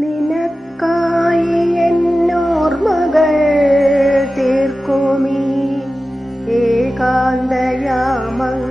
നിനക്കായി എന്നോർമ്മകൾ തീർക്കുമീ ഏകാന്തയാമങ്ങളിൽ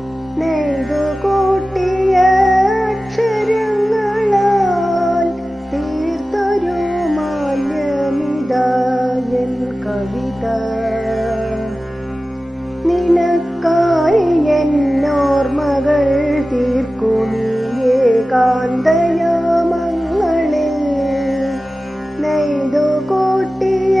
നെയ്തു കോട്ടിയ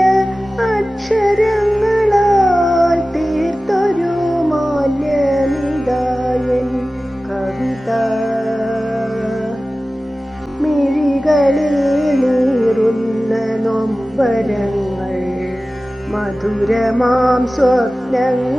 അക്ഷരങ്ങളാൽ തീർത്തൊരു മാല്യമിതായൻ കവിത. മിഴികളിൽ നീറുന്ന നൊമ്പരങ്ങൾ മധുരമാം സ്വപ്നങ്ങളാകുമ്പോൾ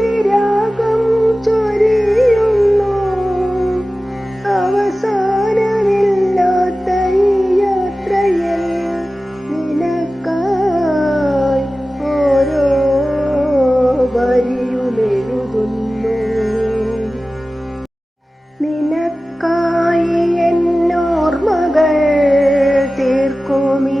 തീർക്കുമീ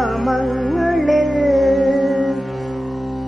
ഏകാന്തയാമങ്ങളിൽ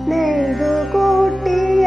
നെയ്തുകൂട്ടിയ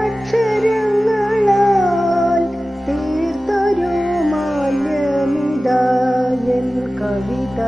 അക്ഷരങ്ങളാൽ തീർത്തൊരു മാല്യമിതായൻ കവിത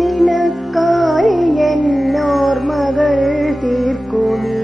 നിനക്കായി എന്നോർമ്മകൾ തീർക്കുമീ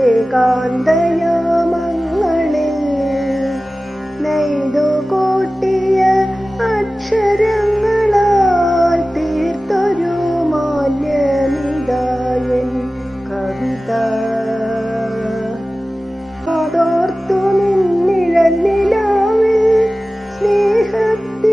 ഏകാന്തയാമങ്ങളിൽ അതോർത്തു നിന്നിഴലിലാവിൽ സ്നേഹത്തിന്റെ